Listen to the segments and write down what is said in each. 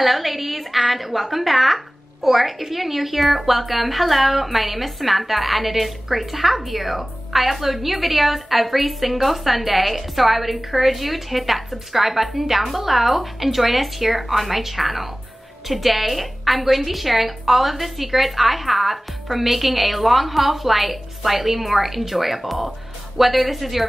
Hello ladies and welcome back. Or if you're new here, welcome. Hello, my name is Samantha and it is great to have you. I upload new videos every single Sunday, so I would encourage you to hit that subscribe button down below and join us here on my channel. Today, I'm going to be sharing all of the secrets I have from making a long haul flight slightly more enjoyable. Whether this is your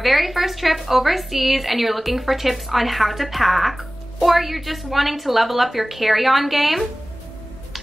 very first trip overseas and you're looking for tips on how to pack, or you're just wanting to level up your carry-on game,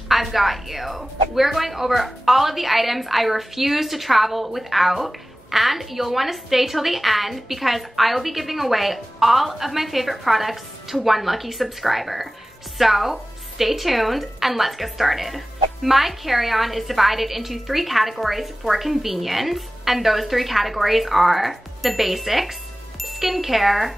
I've got you. We're going over all of the items I refuse to travel without and you'll want to stay till the end because I will be giving away all of my favorite products to one lucky subscriber. So stay tuned and let's get started. My carry-on is divided into three categories for convenience and those three categories are the basics, skincare,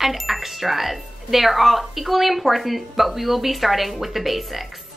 and extras. They are all equally important, but we will be starting with the basics.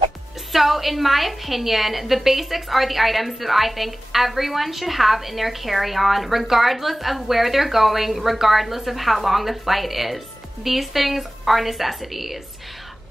So in my opinion, the basics are the items that I think everyone should have in their carry-on, regardless of where they're going, regardless of how long the flight is. These things are necessities.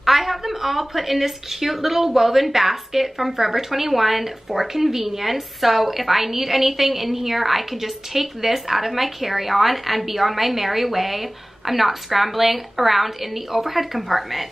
I have them all put in this cute little woven basket from Forever 21 for convenience. So if I need anything in here, I can just take this out of my carry-on and be on my merry way. I'm not scrambling around in the overhead compartment.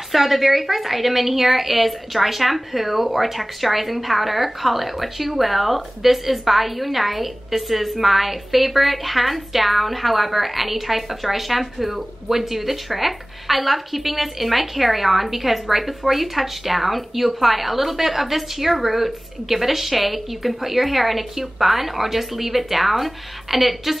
So the very first item in here is dry shampoo or texturizing powder, call it what you will. This is by Unite. This is my favorite, hands down. However, any type of dry shampoo would do the trick. I love keeping this in my carry-on because right before you touch down, you apply a little bit of this to your roots, give it a shake. You can put your hair in a cute bun or just leave it down and it just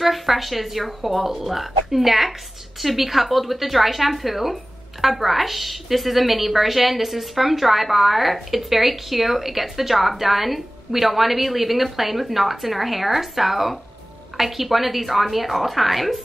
refreshes your whole look. Next, to be coupled with the dry shampoo, a brush. This is a mini version. This is from Drybar. It's very cute. It gets the job done. We don't want to be leaving the plane with knots in our hair, so I keep one of these on me at all times.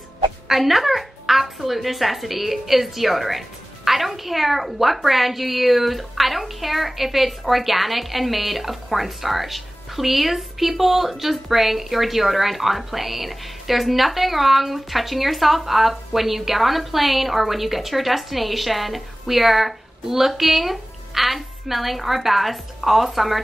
Another absolute necessity is deodorant. I don't care what brand you use. I don't care if it's organic and made of cornstarch please people just bring your deodorant on a plane. There's nothing wrong with touching yourself up when you get on a plane or when you get to your destination. We are looking and smelling our best all summer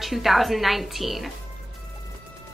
2019.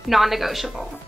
Non-negotiable.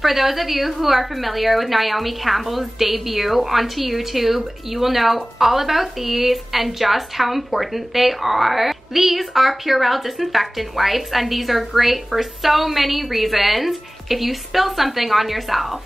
For those of you who are familiar with Naomi Campbell's debut onto YouTube, you will know all about these and just how important they are. These are Purell disinfectant wipes and these are great for so many reasons. If you spill something on yourself,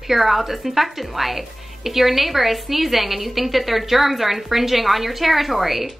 Purell disinfectant wipe. If your neighbor is sneezing and you think that their germs are infringing on your territory,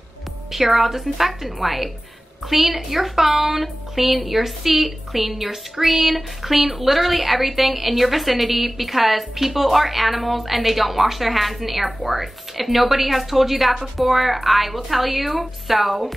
Purell disinfectant wipe. Clean your phone, clean your seat, clean your screen, clean literally everything in your vicinity because people are animals and they don't wash their hands in airports. If nobody has told you that before, I will tell you, so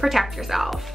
protect yourself.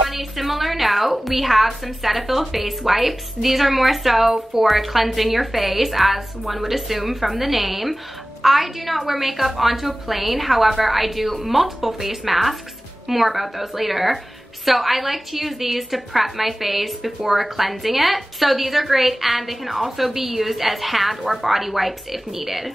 On a similar note, we have some Cetaphil face wipes. These are more so for cleansing your face, as one would assume from the name. I do not wear makeup onto a plane, however, I do multiple face masks more about those later. So I like to use these to prep my face before cleansing it. So these are great and they can also be used as hand or body wipes if needed.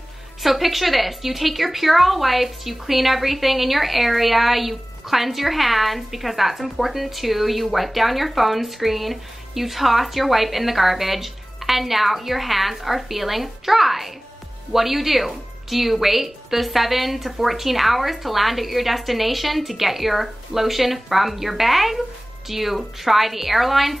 So picture this, you take your Purell wipes, you clean everything in your area, you cleanse your hands because that's important too, you wipe down your phone screen, you toss your wipe in the garbage, and now your hands are feeling dry. What do you do? Do you wait the 7 to 14 hours to land at your destination to get your lotion from your bag? Do you try the airline's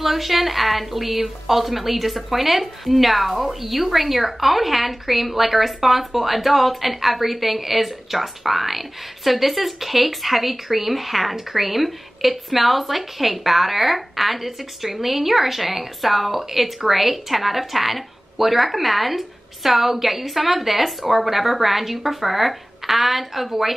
lotion and leave ultimately disappointed? No, you bring your own hand cream like a responsible adult and everything is just fine. So this is Cake's Heavy Cream Hand Cream. It smells like cake batter and it's extremely nourishing. So it's great, 10 out of 10. Would recommend. So get you some of this or whatever brand you prefer and avoid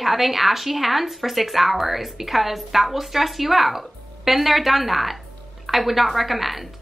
having ashy hands for six hours because that will stress you out. Been there, done that. I would not recommend.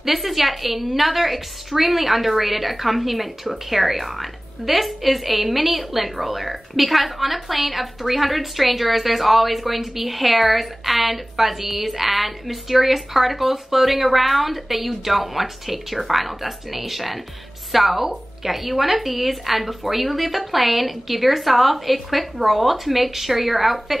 This is yet another extremely underrated accompaniment to a carry-on. This is a mini lint roller because on a plane of 300 strangers, there's always going to be hairs and fuzzies and mysterious particles floating around that you don't want to take to your final destination. So get you one of these and before you leave the plane, give yourself a quick roll to make sure your outfit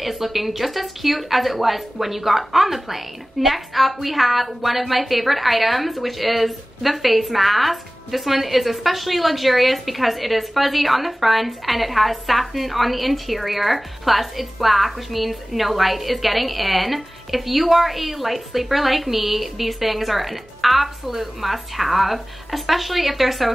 is looking just as cute as it was when you got on the plane. Next up, we have one of my favorite items, which is the face mask. This one is especially luxurious because it is fuzzy on the front and it has satin on the interior. Plus it's black, which means no light is getting in. If you are a light sleeper like me, these things are an absolute must have, especially if they're so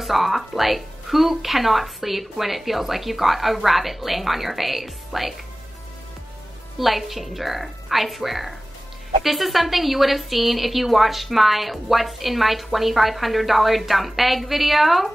soft. Like who cannot sleep when it feels like you've got a rabbit laying on your face? Like life changer, I swear. This is something you would have seen if you watched my what's in my $2,500 dump bag video.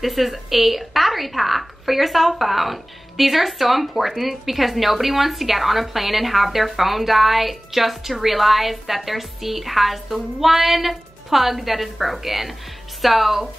This is a battery pack for your cell phone. These are so important because nobody wants to get on a plane and have their phone die just to realize that their seat has the one plug that is broken. So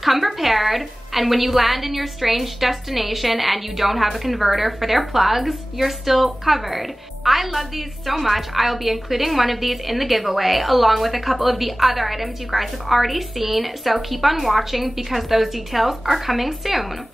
come prepared and when you land in your strange destination and you don't have a converter for their plugs, you're still covered. I love these so much. I'll be including one of these in the giveaway along with a couple of the other items you guys have already seen. So keep on watching because those details are coming soon.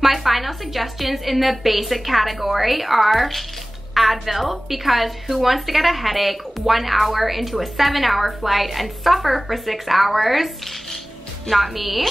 My final suggestions in the basic category are Advil because who wants to get a headache one hour into a seven hour flight and suffer for six hours? Not me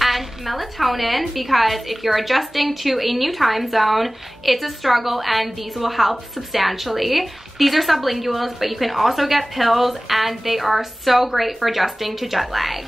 and melatonin because if you're adjusting to a new time zone, it's a struggle and these will help substantially. These are sublinguals, but you can also get pills and they are so great for adjusting to jet lag.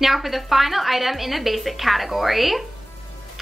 Now for the final item in the basic category,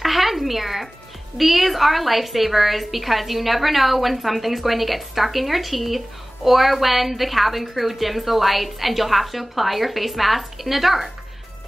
a hand mirror. These are lifesavers because you never know when something's going to get stuck in your teeth or when the cabin crew dims the lights and you'll have to apply your face mask in the dark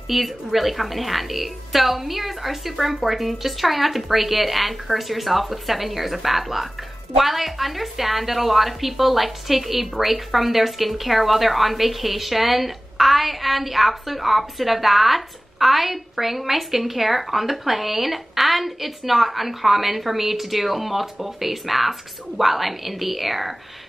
these really come in handy. So mirrors are super important. Just try not to break it and curse yourself with seven years of bad luck. While I understand that a lot of people like to take a break from their skincare while they're on vacation, I am the absolute opposite of that. I bring my skincare on the plane and it's not uncommon for me to do multiple face masks while I'm in the air.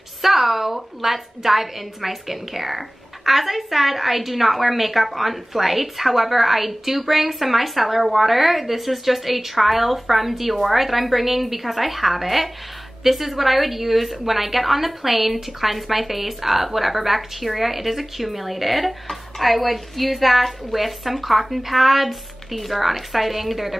So let's dive into my skincare. As I said, I do not wear makeup on flights. However, I do bring some micellar water. This is just a trial from Dior that I'm bringing because I have it. This is what I would use when I get on the plane to cleanse my face of whatever bacteria it is accumulated. I would use that with some cotton pads. These are unexciting. They're the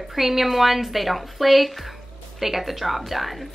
premium ones. They don't flake. They get the job done.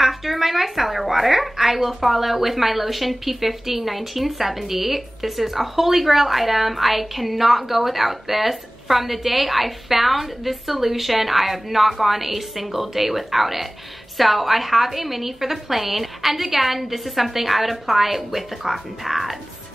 After my micellar water, I will follow with my lotion P50 1970. This is a holy grail item. I cannot go without this. From the day I found this solution, I have not gone a single day without it. So I have a mini for the plane. And again, this is something I would apply with the cotton pads.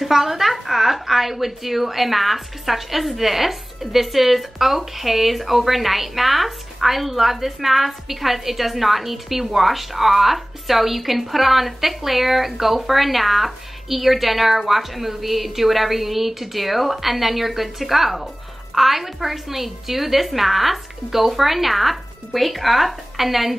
To follow that up, I would do a mask such as this. This is OK's overnight mask. I love this mask because it does not need to be washed off. So you can put on a thick layer, go for a nap, eat your dinner, watch a movie, do whatever you need to do, and then you're good to go. I would personally do this mask, go for a nap, wake up, and then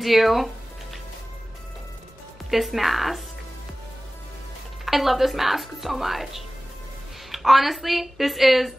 do this mask. I love this mask so much. Honestly, this is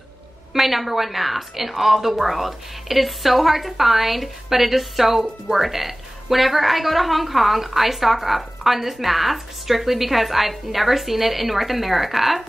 my number one mask in all the world. It is so hard to find, but it is so worth it. Whenever I go to Hong Kong, I stock up on this mask strictly because I've never seen it in North America.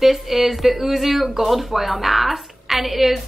This is the Uzu Gold Foil Mask and it is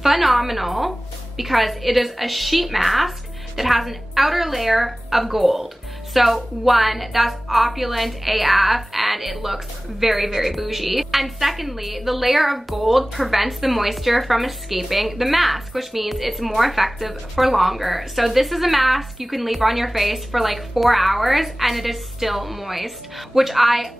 phenomenal because it is a sheet mask that has an outer layer of gold. So one, that's opulent AF and it looks very, very bougie. And secondly, the layer of gold prevents the moisture from escaping the mask, which means it's more effective for longer. So this is a mask you can leave on your face for like four hours and it is still moist, which I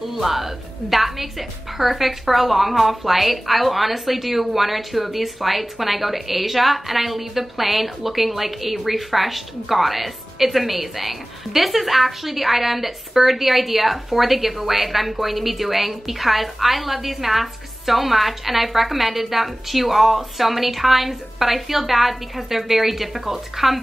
love. That makes it perfect for a long haul flight. I will honestly do one or two of these flights when I go to Asia and I leave the plane looking like a refreshed goddess. It's amazing. This is actually the item that spurred the idea for the giveaway that I'm going to be doing because I love these masks so much and I've recommended them to you all so many times, but I feel bad because they're very difficult to come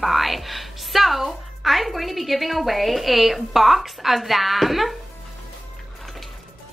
by. So I'm going to be giving away a box of them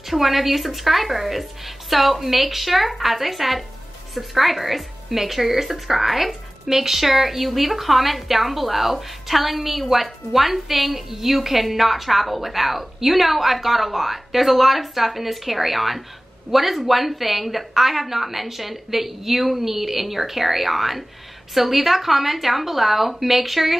to one of you subscribers. So make sure, as I said, subscribers, make sure you're subscribed. Make sure you leave a comment down below telling me what one thing you cannot travel without. You know I've got a lot. There's a lot of stuff in this carry-on. What is one thing that I have not mentioned that you need in your carry-on? So leave that comment down below. Make sure you're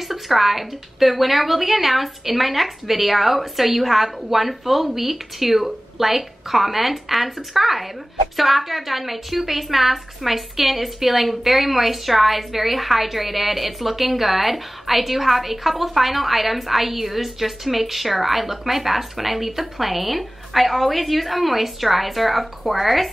subscribed. The winner will be announced in my next video. So you have one full week to like, comment, and subscribe. So after I've done my two face masks, my skin is feeling very moisturized, very hydrated. It's looking good. I do have a couple final items I use just to make sure I look my best when I leave the plane. I always use a moisturizer, of course.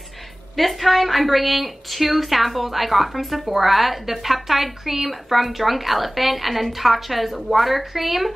This time I'm bringing two samples I got from Sephora, the peptide cream from Drunk Elephant and then Tatcha's water cream.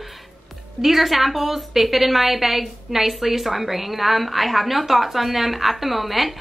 These are samples, they fit in my bag nicely, so I'm bringing them. I have no thoughts on them at the moment,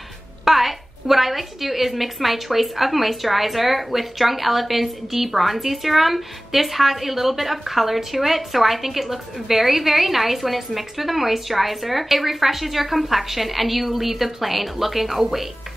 but what I like to do is mix my choice of moisturizer with Drunk Elephant's D-Bronzi Serum. This has a little bit of color to it, so I think it looks very, very nice when it's mixed with a moisturizer. It refreshes your complexion and you leave the plane looking awake.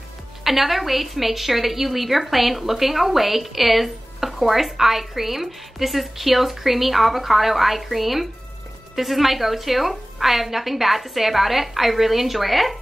Another way to make sure that you leave your plane looking awake is, of course, eye cream. This is Kiehl's Creamy Avocado Eye Cream. This is my go-to. I have nothing bad to say about it. I really enjoy it.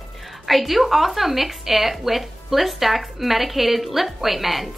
I do also mix it with Blistex Medicated Lip Ointment.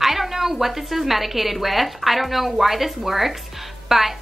I don't know what this is medicated with. I don't know why this works, but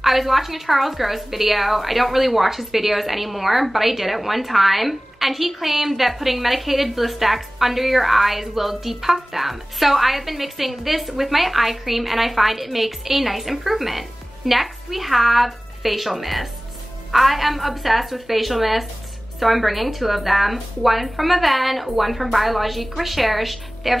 I was watching a Charles Gross video. I don't really watch his videos anymore, but I did it one time and he claimed that putting medicated Blistex under your eyes will depuff them. So I have been mixing this with my eye cream and I find it makes a nice improvement. Next we have facial mists. I am obsessed with facial mists, so I'm bringing two of them. One from Avène, one from Biologique Recherche. They have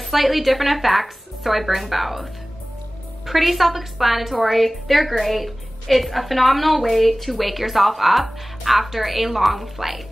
slightly different effects, so I bring both. Pretty self-explanatory, they're great. It's a phenomenal way to wake yourself up after a long flight.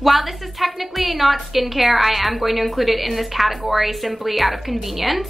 While this is technically not skincare, I am going to include it in this category simply out of convenience.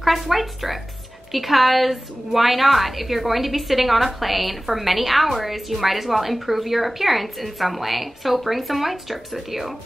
Crest White Strips because why not? If you're going to be sitting on a plane for many hours, you might as well improve your appearance in some way. So bring some white strips with you.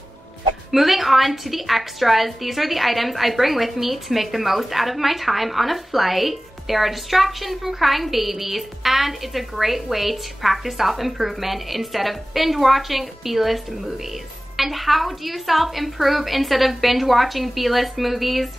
Moving on to the extras, these are the items I bring with me to make the most out of my time on a flight. They're a distraction from crying babies, and it's a great way to practice self-improvement instead of binge watching B-list movies. And how do you self-improve instead of binge watching B-list movies?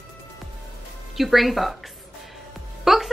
You bring books.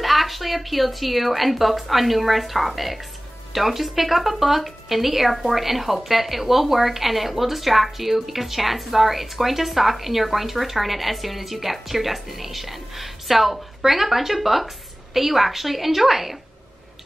That actually appeal to you and books on numerous topics. Don't just pick up a book in the airport and hope that it will work and it will distract you because chances are it's going to suck and you're going to return it as soon as you get to your destination. So bring a bunch of books that you actually enjoy.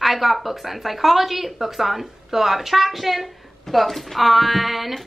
I've got books on psychology, books on the law of attraction, books on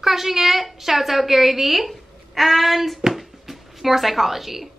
crushing it, shouts out Gary Vee, and more psychology.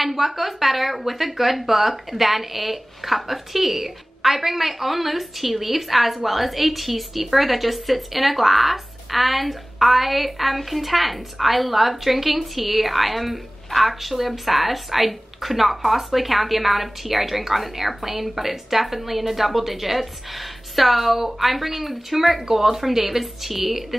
And what goes better with a good book than a cup of tea? I bring my own loose tea leaves as well as a tea steeper that just sits in a glass and I am content. I love drinking tea. I am actually obsessed. I could not possibly count the amount of tea I drink on an airplane, but it's definitely in the double digits. So I'm bringing the turmeric gold from David's Tea. The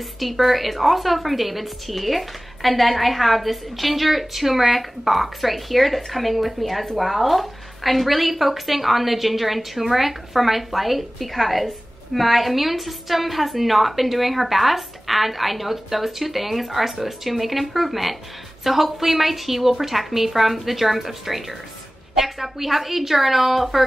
steeper is also from David's Tea. And then I have this ginger turmeric box right here that's coming with me as well. I'm really focusing on the ginger and turmeric for my flight because my immune system has not been doing her best and I know that those two things are supposed to make an improvement. So hopefully my tea will protect me from the germs of strangers. Next up, we have a journal for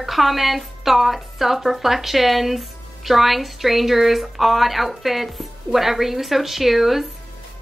comments, thoughts, self-reflections, drawing strangers, odd outfits, whatever you so choose.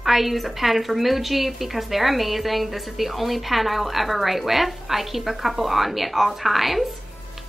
I use a pen from Muji because they're amazing. This is the only pen I will ever write with. I keep a couple on me at all times.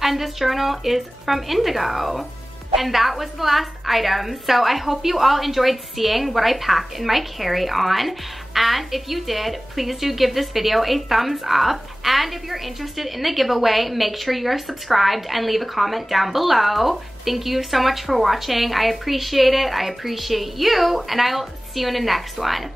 And this journal is from Indigo. And that was the last item. So I hope you all enjoyed seeing what I pack in my carry-on. And if you did, please do give this video a thumbs up. And if you're interested in the giveaway, make sure you're subscribed and leave a comment down below. Thank you so much for watching. I appreciate it. I appreciate you. And I'll see you in the next one.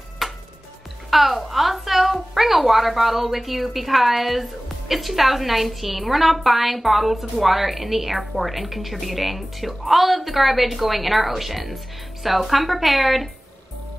Oh, also bring a water bottle with you because it's 2019. We're not buying bottles of water in the airport and contributing to all of the garbage going in our oceans. So come prepared,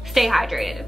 stay hydrated.